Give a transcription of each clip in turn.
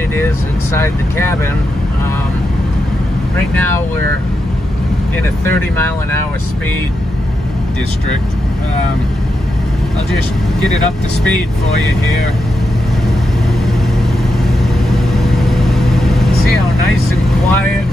it is inside the cabin. Um, right now we're in a 30 mile an hour speed district. Um, I'll just get it up to speed for you here. See how nice and quiet.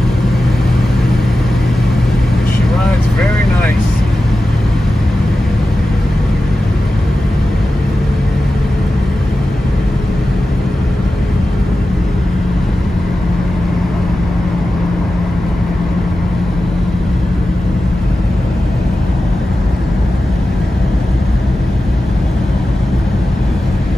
She rides very nice.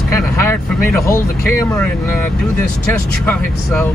It's kind of for me to hold the camera and uh, do this test drive, so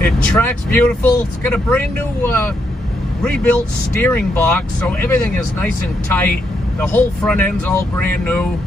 it tracks beautiful. It's got a brand new uh, rebuilt steering box, so everything is nice and tight. The whole front end's all brand new.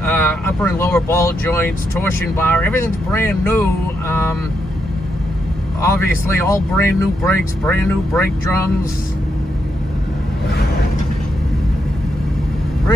Uh, upper and lower ball joints, torsion bar, everything's brand new. Um, obviously, all brand new brakes, brand new brake drums.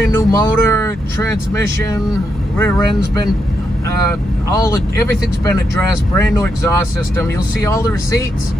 Brand new motor, transmission, rear end's been, uh, all everything's been addressed. Brand new exhaust system. You'll see all the receipts.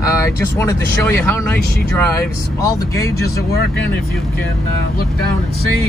Uh, I just wanted to show you how nice she drives. All the gauges are working. If you can uh, look down and see,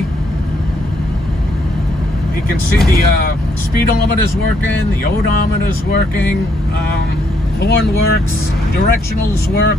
you can see the uh, speedometer's working, the odometer's working, um, horn works, directionals work,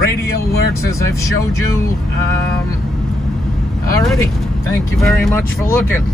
radio works as I've showed you. Um, thank you very much for looking.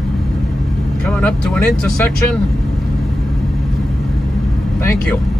Coming up to an intersection. Thank you.